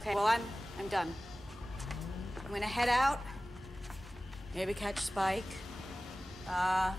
Okay, well, I'm, I'm done. I'm gonna head out, maybe catch Spike. Uh,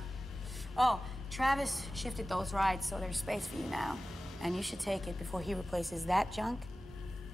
oh, Travis shifted those rides, so there's space for you now. And you should take it before he replaces that junk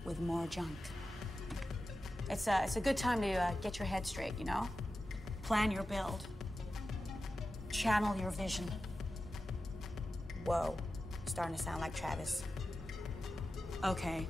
with more junk. It's a, it's a good time to uh, get your head straight, you know? Plan your build. Channel your vision. Whoa, starting to sound like Travis. Okay,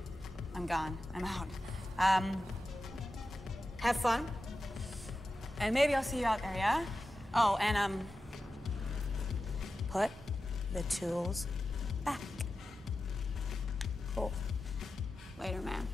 I'm gone. I'm out. Um, have fun. And maybe I'll see you out there, yeah? Oh, and um, put the tools back. Cool. Later, man.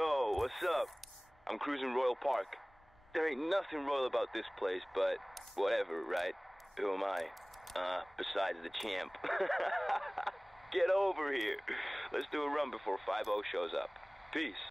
Yo, what's up? I'm cruising Royal Park. There ain't nothing royal about this place, but whatever, right? Who am I? Uh, besides the champ. Get over here. Let's do a run before 5 shows up. Peace.